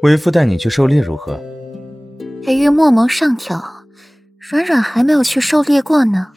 为夫带你去狩猎如何？裴玉墨眸上挑，软软还没有去狩猎过呢。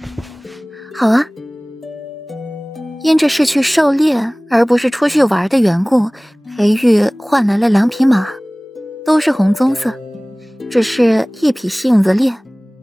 好啊。因这是去狩猎而不是出去玩的缘故，裴玉换来了两匹马，都是红棕色，只是一匹性子烈，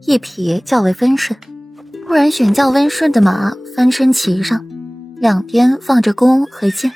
一匹较为温顺。不然选较温顺的马翻身骑上，两边放着弓和箭。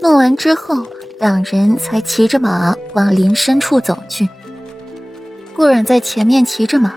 弄完之后，两人才骑着马往林深处走去。顾阮在前面骑着马，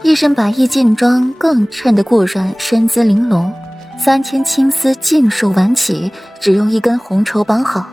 一身白衣劲装，更衬得顾阮身姿玲珑。三千青丝尽数挽起，只用一根红绸绑好，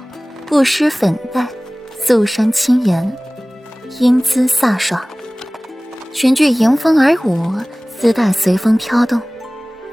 不施粉黛，素衫轻颜，英姿飒爽。裙裾迎风而舞，丝带随风飘动，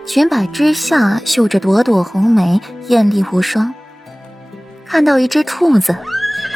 裙摆之下绣着朵朵红梅，艳丽无双。看到一只兔子，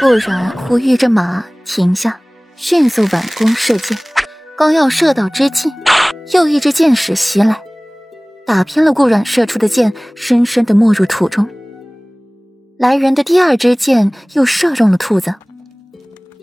顾然呼吁着马停下，迅速挽弓射箭，刚要射到之际，又一只箭矢袭来。打偏了顾阮射出的箭，深深的没入土中。来人的第二支箭又射中了兔子，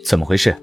怎么回事？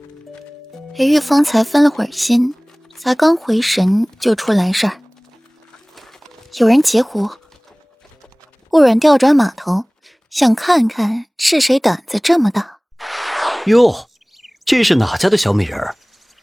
裴玉方才分了会儿心，才刚回神就出来事儿。有人截胡。顾阮调转马头，想看看是谁胆子这么大。哟，这是哪家的小美人儿？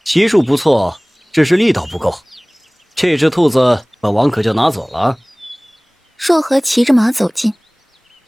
骑术不错，只是力道不够。这只兔子，本王可就拿走了。硕和骑着马走近，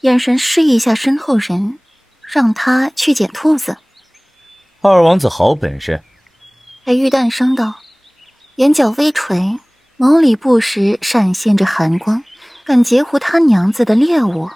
眼神示意一下身后人，让他去捡兔子。二王子好本事。裴玉淡声道，眼角微垂，眸里不时闪现着寒光，敢截胡他娘子的猎物。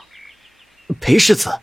裴世子。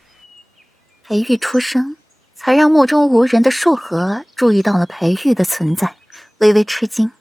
裴玉出声，才让目中无人的硕和注意到了裴玉的存在，微微吃惊。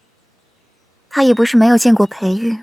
他也不是没有见过裴玉，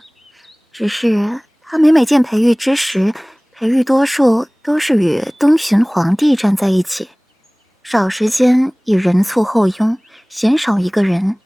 只是他每每见裴玉之时，裴玉多数都是与东巡皇帝站在一起，少时间以人簇后拥，鲜少一个人，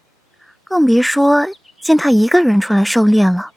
更别说见他一个人出来狩猎了。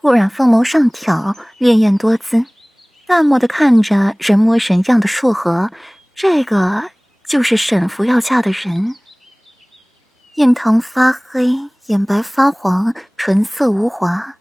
顾染凤眸上挑，潋滟多姿，淡漠的看着人模人样的硕和，这个就是沈福要嫁的人。印堂发黑。眼白发黄，唇色无华，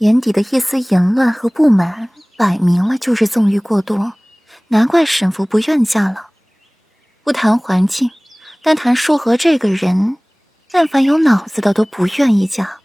眼底的一丝淫乱和不满，摆明了就是纵欲过多。难怪沈福不愿嫁了。不谈环境，单谈舒和这个人，但凡有脑子的都不愿意嫁。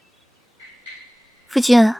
夫君，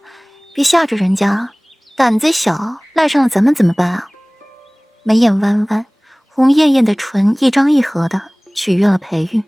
别吓着人家，胆子小，赖上了咱们怎么办啊？眉眼弯弯，红艳艳的唇一张一合的，取悦了裴玉。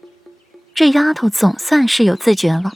这丫头总算是有自觉了。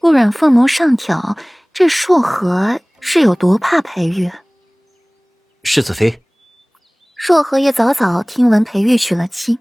顾染凤眸上挑，这硕和是有多怕裴玉？世子妃。硕和也早早听闻裴玉娶了妻，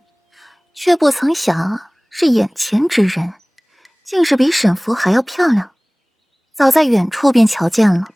却不曾想是眼前之人，竟是比沈福还要漂亮。早在远处便瞧见了，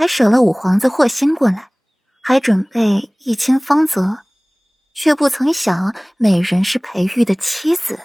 才舍了五皇子霍心过来，还准备一亲芳泽，却不曾想美人是裴玉的妻子。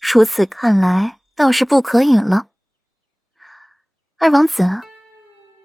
如此看来，倒是不可以了。二王子，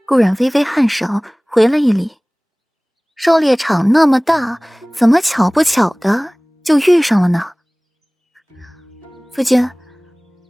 顾然微微颔首，回了一礼。狩猎场那么大，怎么巧不巧的就遇上了呢？夫君，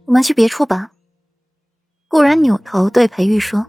我们去别处吧。顾然扭头对裴玉说：“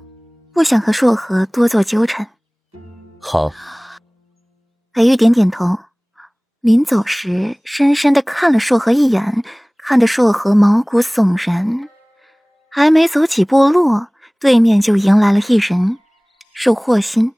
不想和硕和多做纠缠。”好。裴玉点点头，临走时深深的看了硕和一眼。看得硕和毛骨悚然，还没走几步路，对面就迎来了一人，是霍心。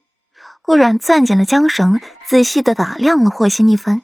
顾阮攥紧了缰绳，仔细的打量了霍心一番，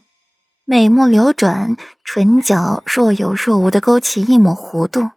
美目流转，唇角若有若无的勾起一抹弧度。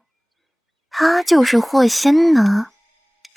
他就是霍心呢，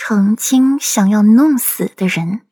曾经想要弄死的人。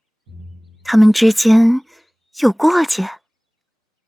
他们之间有过节。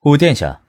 五殿下，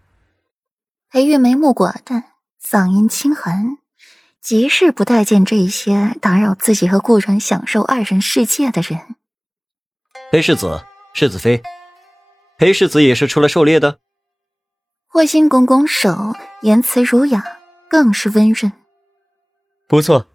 裴玉眉目寡淡。嗓音清寒，极是不待见这些打扰自己和顾然享受二人世界的人。裴世子、世子妃，裴世子也是出来狩猎的。霍心拱拱手，言辞儒雅，更是温润。不错，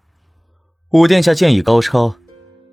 五殿下剑艺高超，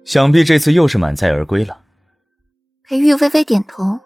想必这次又是满载而归了。裴玉微微点头，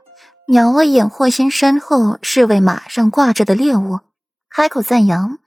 瞄了眼霍仙身后侍卫马上挂着的猎物，开口赞扬。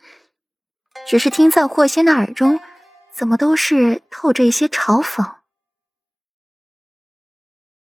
只是听在霍仙的耳中，怎么都是透着一些嘲讽。